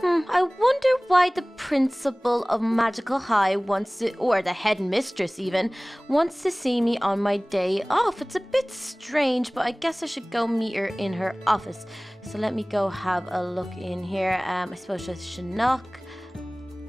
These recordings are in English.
Hmm, I wonder why the principal of Magical High wants to, or the headmistress even, wants to see me on my day off. It's a bit strange, but I guess I should go meet her in her office. So let me go have a look in here. Um, I suppose I should knock.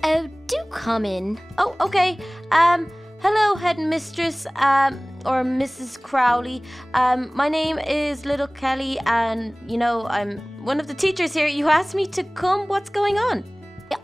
Oh, do come in. Oh, okay. Um, hello, headmistress, um, or Mrs. Crowley. Um, my name is Little Kelly, and you know, I'm one of the teachers here. You asked me to come. What's going on?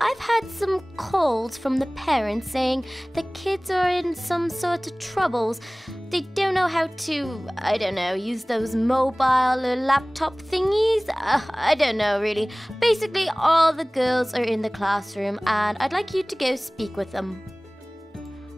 I've had some calls from the parents saying the kids are in some sort of troubles. They don't know how to, I don't know, use those mobile or laptop thingies. Uh, I don't know really. Basically, all the girls are in the classroom, and I'd like you to go speak with them.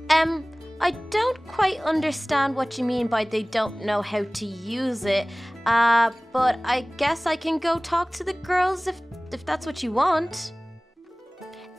Um, I don't quite understand what you mean by they don't know how to use it. Uh, but I guess I can go talk to the girls if if that's what you want.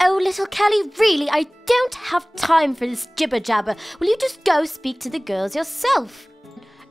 Oh, little Kelly, really, I don't have time for this jibber jabber. Will you just go speak to the girls yourself?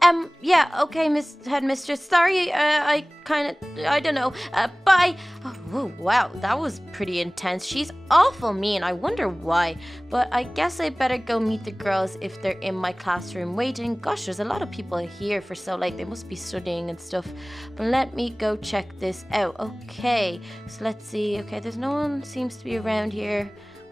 Um, yeah, okay, Miss Headmistress. Sorry, uh, I kind of, I don't know. Uh, bye. Oh, whoa, wow, that was pretty intense. She's awful mean. I wonder why. But I guess I better go meet the girls if they're in my classroom waiting. Gosh, there's a lot of people here for so late. They must be studying and stuff. But let me go check this out. Okay, so let's see. Okay, there's no one seems to be around here.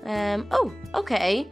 Um, oh, okay.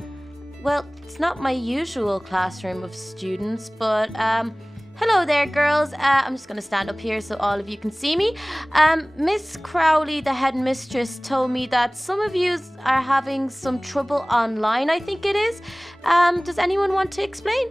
Well, it's not my usual classroom of students, but um, hello there, girls. Uh, I'm just gonna stand up here so all of you can see me. Um, Miss Crowley, the headmistress, told me that some of you are having some trouble online. I think it is. Um, does anyone want to explain?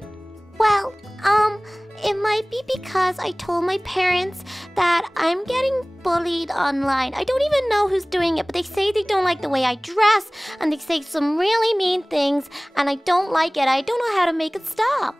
Well, um, it might be because I told my parents that I'm getting bullied online. I don't even know who's doing it, but they say they don't like the way I dress and they say some really mean things and I don't like it. I don't know how to make it stop.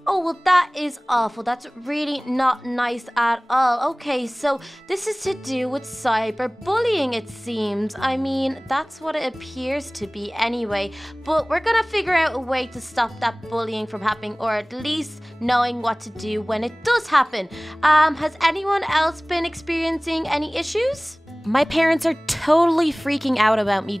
Oh, well, that is awful. That's really not nice at all. Okay, so this is to do with cyberbullying, it seems. I mean, that's what it appears to be anyway. But we're gonna figure out a way to stop that bullying from happening, or at least knowing what to do when it does happen. Um, has anyone else been experiencing any issues? My parents are totally freaking out about me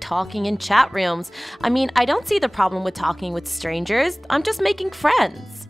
talking in chat rooms. I mean, I don't see the problem with talking with strangers. I'm just making friends.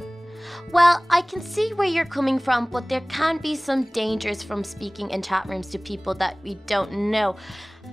Well, I can see where you're coming from, but there can be some dangers from speaking in chat rooms to people that we don't know.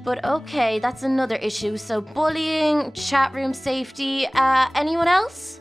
But okay, that's another issue. So, bullying, chat room safety. Uh, anyone else?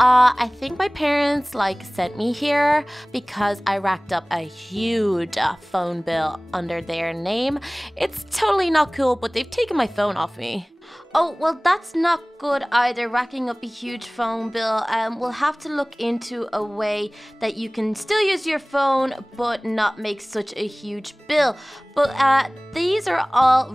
Uh, I think my parents like sent me here because I racked up a huge uh, phone bill under their name. It's totally not cool, but they've taken my phone off me. Oh, well, that's not good either, racking up a huge phone bill. Um, we'll have to look into a way that you can still use your phone but not make such a huge bill. But uh, these are all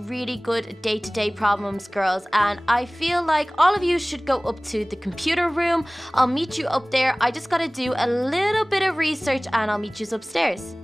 really good day to day problems, girls, and I feel like all of you should go up to the computer room. I'll meet you up there. I just gotta do a little bit of research and I'll meet you upstairs.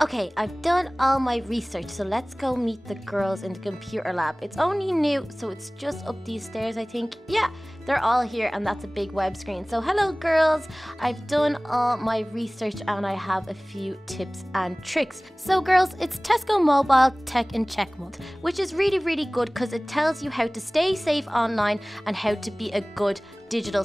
Okay, I've done all my research, so let's go meet the girls in the computer lab. It's only new, so it's just up these stairs, I think. Yeah, they're all here, and that's a big web screen. So, hello, girls. I've done all my research, and I have a few tips and tricks. So, girls, it's Tesco Mobile Tech and Check Month, which is really, really good because it tells you how to stay safe online and how to be a good digital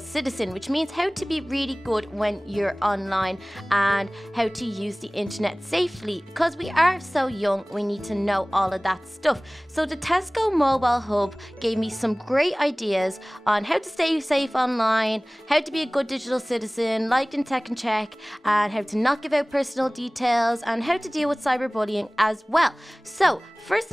citizen, which means how to be really good when you're online and how to use the internet safely. Because we are so young, we need to know all of that stuff. So, the Tesco Mobile Hub gave me some great ideas on how to stay safe online, how to be a good digital citizen, like in Tech and Check, and how to not give out personal details, and how to deal with cyberbullying as well. So, first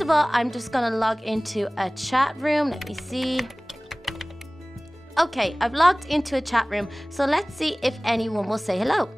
of all, I'm just gonna log into a chat room. Let me see. Okay, I've logged into a chat room, so let's see if anyone will say hello.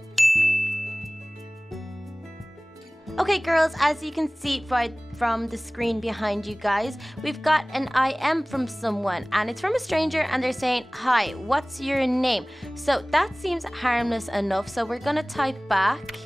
Okay, girls, as you can see right from the screen behind you guys, we've got an IM from someone, and it's from a stranger, and they're saying, Hi, what's your name? So that seems harmless enough, so we're gonna type back.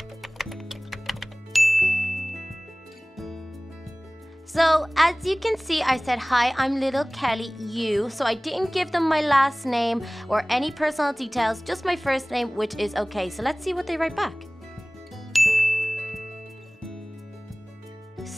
So as you can see, I said, hi, I'm little Kelly, you. So I didn't give them my last name or any personal details, just my first name, which is okay. So let's see what they write back.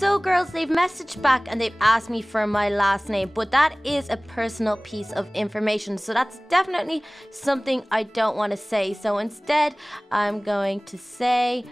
So, girls, they've messaged back and they've asked me for my last name, but that is a personal piece of information. So, that's definitely something I don't want to say. So, instead, I'm going to say,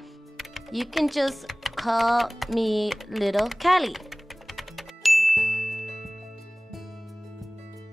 you can just call me Little Kelly.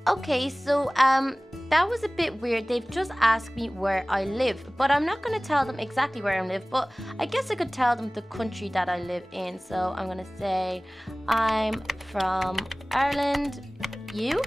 Okay, so um, that was a bit weird. They've just asked me where I live, but I'm not going to tell them exactly where I live, but I guess I could tell them the country that I live in. So I'm going to say I'm from Ireland. You?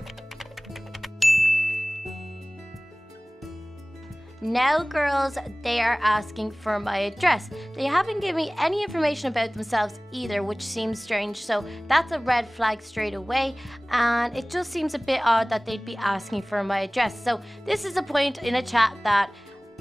Now, girls, they are asking for my address. They haven't given me any information about themselves either, which seems strange. So that's a red flag straight away. And it just seems a bit odd that they'd be asking for my address. So this is a point in a chat that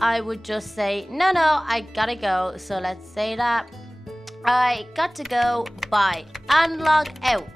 I would just say, no, no, I gotta go. So let's say that. I got to go, bye, and log out.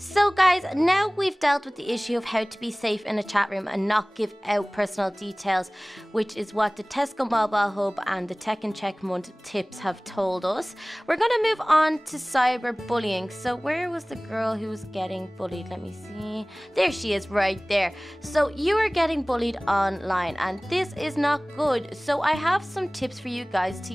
So guys, now we've dealt with the issue of how to be safe in a chat room and not give out personal details, which is what the Tesco Mobile Hub and the Tech and Check Month tips have told us. We're going to move on to cyberbullying. So where was the girl who was getting bullied? Let me see. There she is right there. So you are getting bullied online and this is not good. So I have some tips for you guys to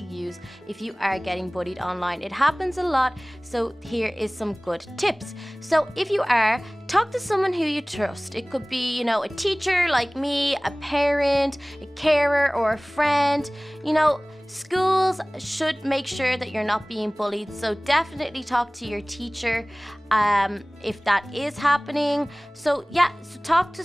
use if you are getting bullied online. It happens a lot. So here is some good tips. So if you are, talk to someone who you trust. It could be, you know, a teacher like me, a parent, a carer, or a friend. You know, schools should make sure that you're not being bullied. So definitely talk to your teacher um, if that is happening. So yeah, so talk to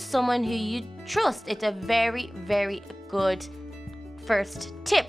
someone who you trust. It's a very, very good first tip.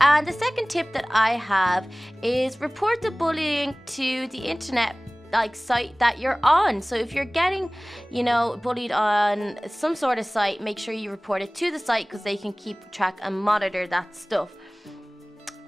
And the second tip that I have is report the bullying to the internet like site that you're on. So if you're getting, you know, bullied on some sort of site, make sure you report it to the site because they can keep track and monitor that stuff.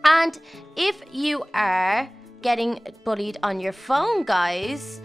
And if you are getting bullied on your phone, guys,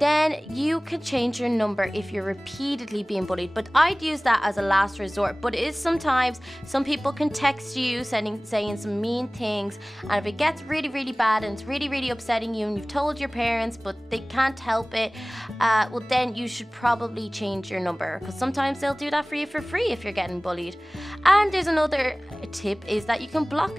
then you can change your number if you're repeatedly being bullied. But I'd use that as a last resort. But it is sometimes some people can text you sending saying some mean things, and if it gets really really bad and it's really really upsetting you, and you've told your parents but they can't help it, uh, well then you should probably change your number because sometimes they'll do that for you for free if you're getting bullied. And there's another tip is that you can block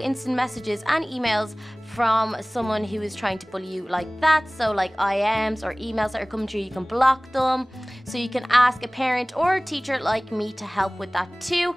instant messages and emails from someone who is trying to bully you like that. So, like IMs or emails that are coming through, you can block them. So, you can ask a parent or a teacher like me to help with that too.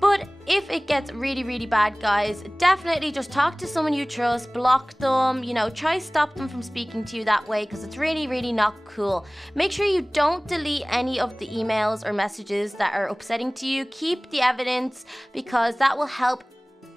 But if it gets really, really bad, guys, definitely just talk to someone you trust, block them, you know, try stop them from speaking to you that way because it's really, really not cool. Make sure you don't delete any of the emails or messages that are upsetting to you. Keep the evidence because that will help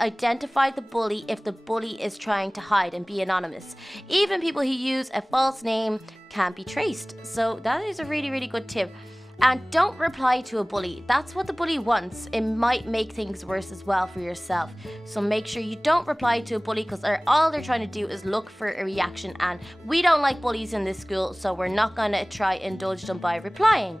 identify the bully if the bully is trying to hide and be anonymous. Even people who use a false name can't be traced. So that is a really, really good tip. And don't reply to a bully. That's what the bully wants. It might make things worse as well for yourself. So make sure you don't reply to a bully because all they're trying to do is look for a reaction. And we don't like bullies in this school, so we're not going to try indulge them by replying.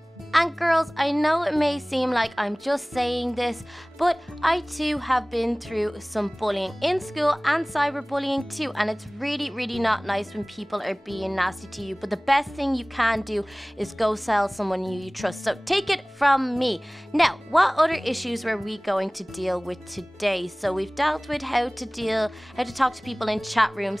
And girls, I know it may seem like I'm just saying this, but I too have been through some bullying in school and cyberbullying too. And it's really, really not nice when people are being nasty to you. But the best thing you can do is go sell someone you, you trust. So take it from me. Now, what other issues were we going to deal with today? So we've dealt with how to deal, how to talk to people in chat rooms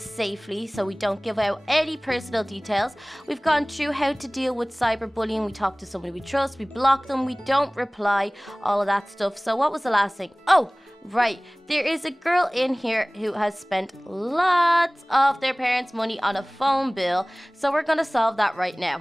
safely so we don't give out any personal details. We've gone through how to deal with cyberbullying. We talked to somebody we trust, we block them, we don't reply, all of that stuff. So what was the last thing? Oh, right. There is a girl in here who has spent lots of their parents' money on a phone bill. So we're going to solve that right now.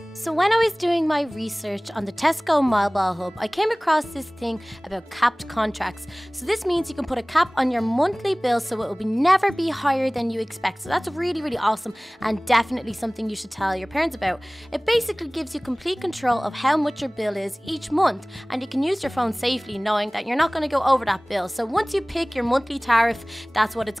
So, when I was doing my research on the Tesco Mobile Hub, I came across this thing about capped contracts. So, this means you can put a cap on your monthly bill so it will be never be higher than you expect. So, that's really, really awesome and definitely something you should tell your parents about. It basically gives you complete control of how much your bill is each month, and you can use your phone safely knowing that you're not going to go over that bill. So, once you pick your monthly tariff, that's what it's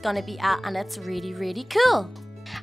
going to be at, and it's really, really cool.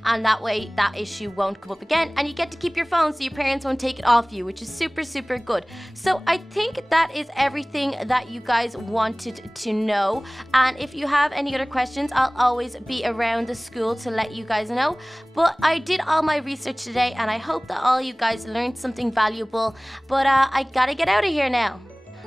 And that way that issue won't come up again. And you get to keep your phone so your parents won't take it off you, which is super, super good. So I think that is everything that you guys wanted to know. And if you have any other questions, I'll always be around the school to let you guys know. But I did all my research today, and I hope that all you guys learned something valuable. But uh, I gotta get out of here now.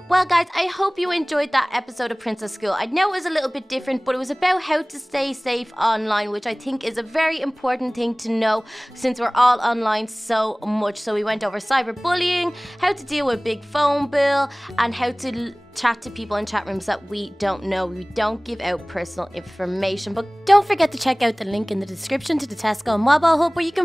Well, guys, I hope you enjoyed that episode of Princess School. I know it was a little bit different, but it was about how to stay safe online, which I think is a very important thing to know since we're all online so much. So, we went over cyberbullying, how to deal with big phone bill, and how to chat to people in chat rooms that we don't know. We don't give out personal information. But don't forget to check out the link in the description to the Tesco Mobile Hub where you can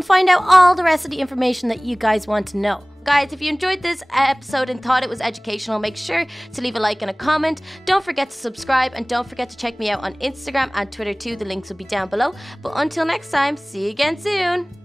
find out all the rest of the information that you guys want to know. Guys, if you enjoyed this episode and thought it was educational, make sure to leave a like and a comment. Don't forget to subscribe and don't forget to check me out on Instagram and Twitter too. The links will be down below. But until next time, see you again soon.